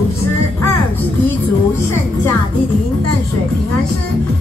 祖师二十一足盛驾莅临淡水平安师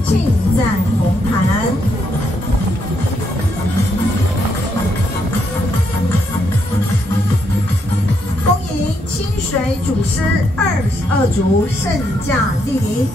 庆赞红坛，恭迎清水祖师二十二足盛驾莅临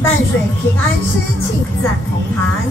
淡水平安师庆赞红坛。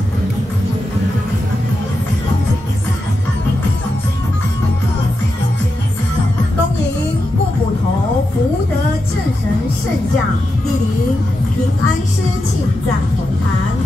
福德正神圣驾莅临，平安师庆赞红坛，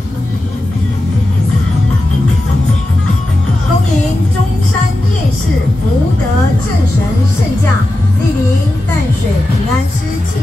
恭迎中山夜市福德正神圣驾莅临，淡水平安师庆。